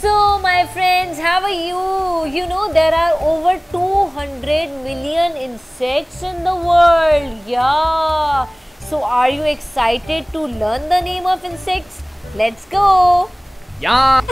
So, my friends, how are you? You know, there are over 200 million insects in the world. Yeah. So, are you excited to learn the name of insects? Let's go. Yeah.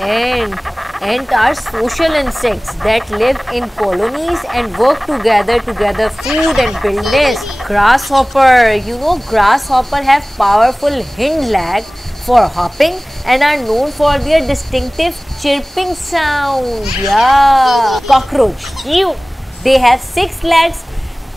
Ant. Ant are social insects that live in colonies and work together to gather food and build nests. Grasshopper. You know, grasshopper have powerful hind leg for hopping and are known for their distinctive chirping sound. Yeah. Cockroach. You. They have six legs,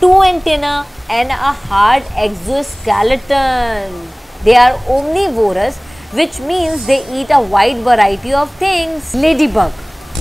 two antennae and a hard exoskeleton. They are omnivorous which means they eat a wide variety of things. Ladybug.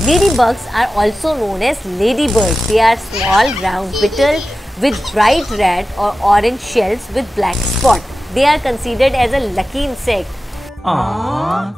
Ladybugs are also known as ladybirds. They are small round beetle with bright red or orange shells with black spot. They are considered as a lucky insect. Aww.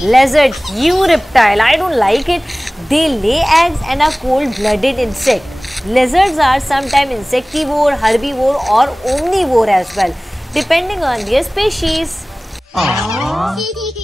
Lizard, you reptile, I don't like it. They lay eggs and are cold-blooded insect. Lizards are sometimes insectivore, herbivore or omnivore as well, depending on their species. Aww.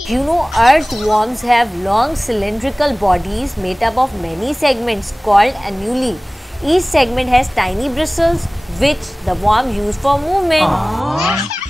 You know, earthworms have long cylindrical bodies made up of many segments called annuli. Each segment has tiny bristles which the worm use for movement.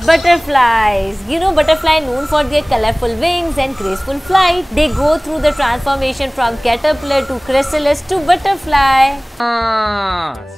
Butterflies. You know butterfly known for their colorful wings and graceful flight. They go through the transformation from caterpillar to chrysalis to butterfly. Ah.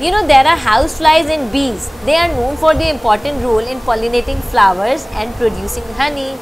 You know there are houseflies and bees. They are known for their important role in pollinating flowers and producing honey.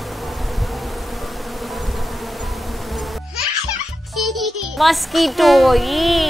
Mosquito, eee,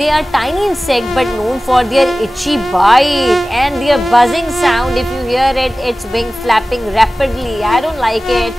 they are tiny insect but known for their itchy bite and their buzzing sound. If you hear it, its wing flapping rapidly. I don't like it.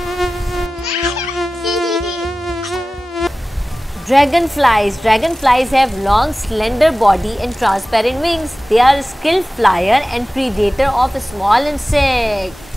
Dragonflies. Dragonflies have long slender body and transparent wings. They are a skilled flyer and predator of small insects.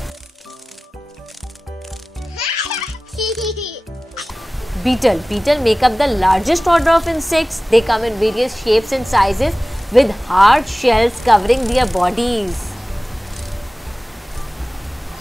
Beetle. Beetle make up the largest order of insects. They come in various shapes and sizes with hard shells covering their bodies.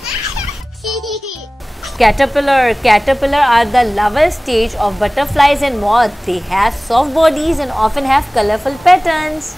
Caterpillar. Caterpillar are the larval stage of butterflies and moths. They have soft bodies and often have colorful patterns.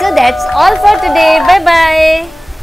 So that's all for today. Bye bye.